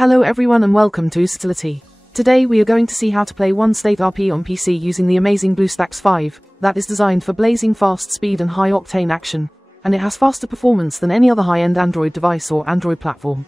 Hello everyone and welcome to Usitility. Today we are going to see how to play One State RP on PC using the amazing BlueStacks 5, that is designed for blazing fast speed and high octane action, and it has faster performance than any other high-end Android device or Android platform.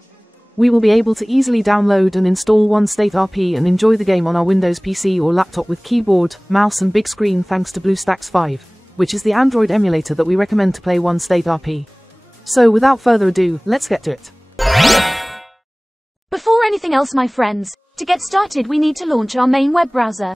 We will be able to easily download and install One State RP and enjoy the game on our Windows PC or laptop with keyboard, mouse and big screen thanks to BlueStacks 5, which is the Android emulator that we recommend to play One State RP. So without further ado, let's get to it. Anything else my friends, to get started we need to launch our main web browser.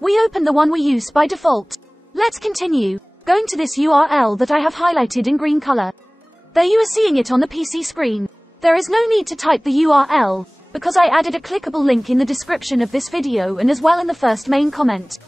We open the one we use by default. Let's continue, going to this URL that I have highlighted in green color. There you are seeing it on the PC screen. There is no need to type the URL, because I added a clickable link in the description of this video and as well in the first main comment.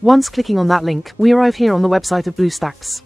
Once clicking on that link, we arrive here on the website of BlueStacks,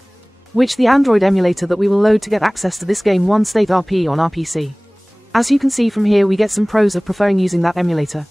which the Android emulator that we will load to get access to this game One State RP on our PC. As you can see from here we get some pros of preferring using that emulator.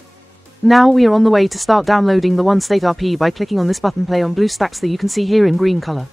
Now we are on the way to start downloading the One State RP by clicking on this button play on BlueStacks that you can see here in green color.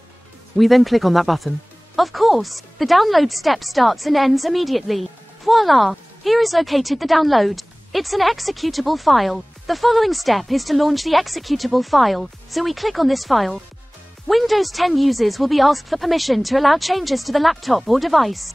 We then click on that button. Of course, the download step starts and ends immediately. Voila! Here is located the download. It's an executable file. The following step is to launch the executable file, so we click on this file. Windows 10 users will be asked for permission to allow changes to the laptop or device.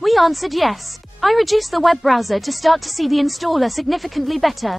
We answered yes. I reduced the web browser to start to see the installer significantly better.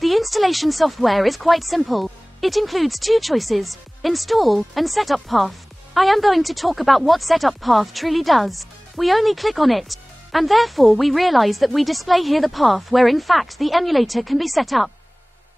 The installation software is quite simple. It includes two choices, install and setup path. I am going to talk about what setup path truly does. We only click on it, and therefore we realize that we display here the path where in fact the emulator can be set up.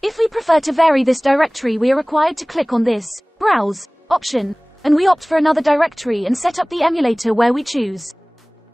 If we prefer to vary this directory we are required to click on this, browse, option, and we opt for another directory and set up the emulator where we choose.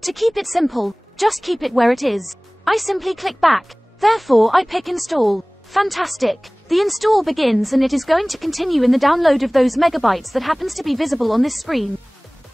To keep it simple, just keep it where it is. I simply click back. Therefore, I pick install. Fantastic. The install begins and it is going to continue in the download of those megabytes that happens to be visible on this screen.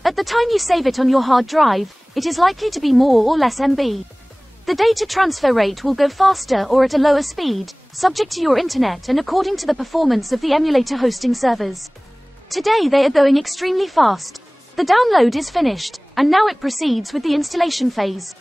At the time you save it on your hard drive, it is likely to be more or less MB. The data transfer rate will go faster or at a lower speed, subject to your internet and according to the performance of the emulator hosting servers. Today they are going extremely fast. The download is finished, and now it proceeds with the installation phase.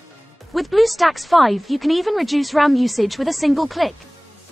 With BlueStacks 5 you can even reduce RAM usage with a single click.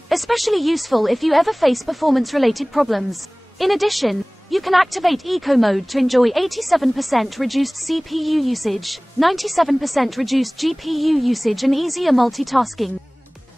Especially useful if you ever face performance-related problems. In addition, you can activate Eco Mode to enjoy 87% reduced CPU usage, 97% reduced GPU usage and easier multitasking.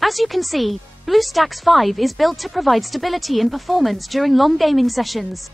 As you can see, BlueStacks 5 is built to provide stability and performance during long gaming sessions.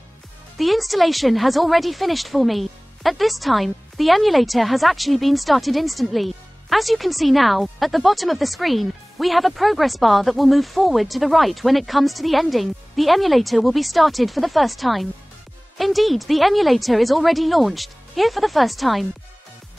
The installation has already finished for me. At this time, the emulator has actually been started instantly. As you can see now, at the bottom of the screen, we have a progress bar that will move forward to the right when it comes to the ending. The emulator will be started for the first time. Indeed, the emulator is already launched, here for the first time.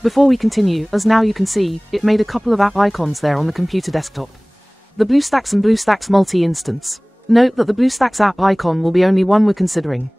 Before we continue, as now you can see, it made a couple of app icons there on the computer desktop. The BlueStacks and BlueStacks multi-instance. Note that the BlueStacks app icon will be only one we're considering.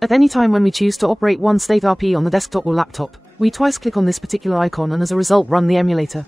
At any time when we choose to operate one state RP on the desktop or laptop, we twice click on this particular icon and as a result run the emulator.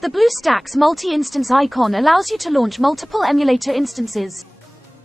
The BlueStacks multi-instance icon allows you to launch multiple emulator instances.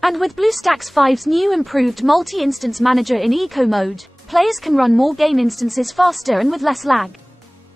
And with BlueStacks 5's new improved multi-instance manager in eco mode, players can run more game instances faster and with less lag.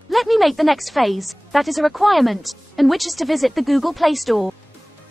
Let me make the next phase, that is a requirement, and which is to visit the Google Play Store.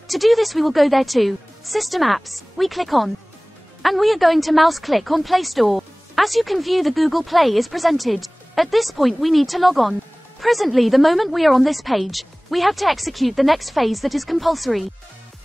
To do this we will go there to, System Apps, we click on. And we are going to mouse click on Play Store. As you can view the Google Play is presented. At this point we need to log on. Presently the moment we are on this page, we have to execute the next phase that is compulsory.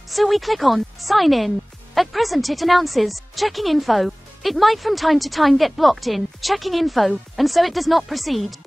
So we click on, sign in. At present it announces, checking info. It might from time to time get blocked in, checking info, and so it does not proceed.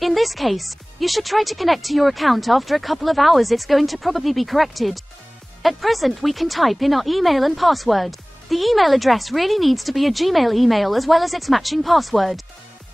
In this case, you should try to connect to your account after a couple of hours it's going to probably be corrected. At present we can type in our email and password. The email address really needs to be a Gmail email as well as its matching password.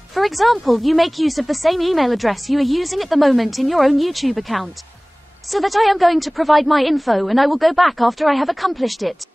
For example, you make use of the same email address you are using at the moment in your own YouTube account. So that I am going to provide my info and I will go back after I have accomplished it.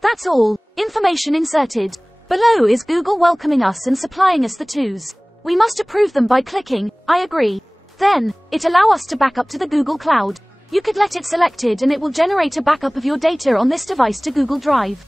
That's all. Information inserted. Below is Google welcoming us and supplying us the twos. We must approve them by clicking, I agree. Then, it allow us to back up to the Google Cloud. You could let it selected and it will generate a backup of your data on this device to Google Drive.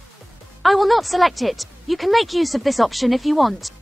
I will not select it. You can make use of this option if you want.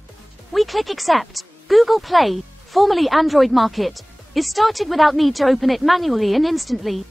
We click accept. Google Play, formerly Android Market. is started without need to open it manually and instantly.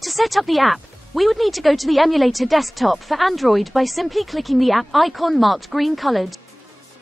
To set up the app, we would need to go to the emulator desktop for Android by simply clicking the app icon marked green colored.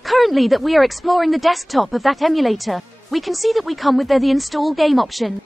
Currently that we are exploring the desktop of that emulator, we can see that we come with there the install game option.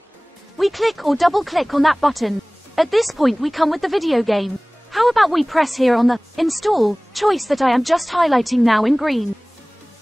We click or double click on that button. At this point we come with the video game. How about we press here on the install choice that I am just highlighting now in green.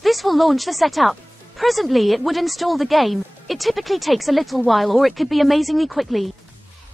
This will launch the setup. Presently it would install the game. It typically takes a little while or it could be amazingly quickly.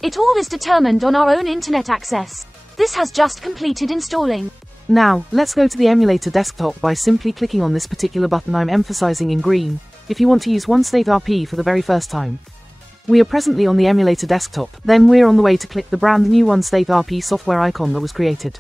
It all is determined on our own internet access. This has just completed installing. Now, let's go to the emulator desktop by simply clicking on this particular button I'm emphasizing in green, if you want to use OneState RP for the very first time. We are presently on the emulator desktop, then we're on the way to click the brand new OneState RP software icon that was created.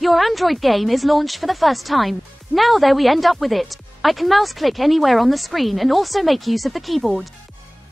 Your Android game is launched for the first time. Now there we end up with it. I can mouse click anywhere on the screen and also make use of the keyboard.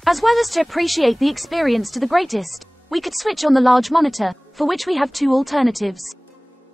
As well as to appreciate the experience to the greatest, we could switch on the large monitor, for which we have two alternatives.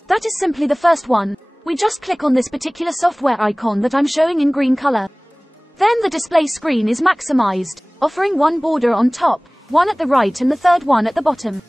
That is simply the first one. We just click on this particular software icon that I'm showing in green color. Then the display screen is maximized, offering one border on top, one at the right and the third one at the bottom.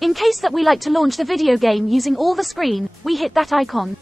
In case that we like to launch the video game using all the screen, we hit that icon.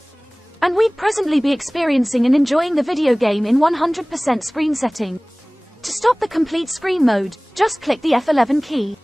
And we'd presently be experiencing and enjoying the video game in 100% screen setting. To stop the complete screen mode, just click the F11 key.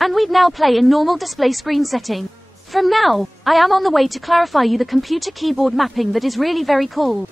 And we'd now play in normal display screen setting. From now, I am on the way to clarify you the computer keyboard mapping that is really very cool.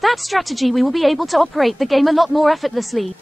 That strategy we will be able to operate the game a lot more effortlessly.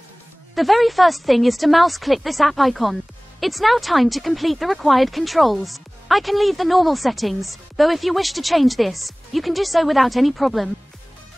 The very first thing is to mouse click this app icon. It's now time to complete the required controls. I can leave the normal settings, though if you wish to change this, you can do so without any problem.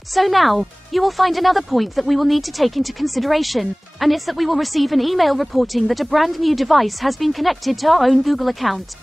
So now, you will find another point that we will need to take into consideration, and it's that we will receive an email reporting that a brand new device has been connected to our own Google account.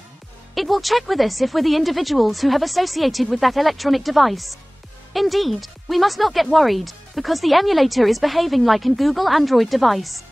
It will check with us if we're the individuals who have associated with that electronic device. Indeed, we must not get worried, because the emulator is behaving like an Google Android device.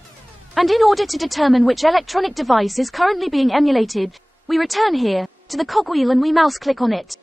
And in order to determine which electronic device is currently being emulated, we return here, to the cogwheel and we mouse click on it.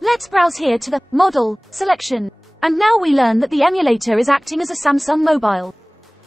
Let's browse here to the model selection. And now we learn that the emulator is acting as a Samsung mobile.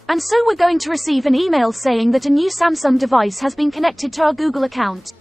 And so we're going to receive an email saying that a new Samsung device has been connected to our Google account.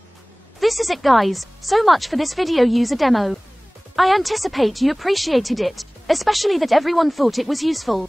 This is it guys, so much for this video user demo. I anticipate you appreciated it, especially that everyone thought it was useful.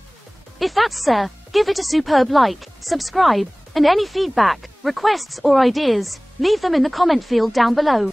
If that's so, give it a superb like, subscribe, and any feedback, requests or ideas, leave them in the comment field down below.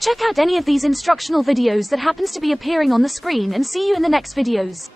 Check out any of these instructional videos that happens to be appearing on the screen and see you in the next videos.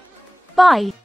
Bye.